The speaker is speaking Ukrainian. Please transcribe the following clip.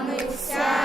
ялиночка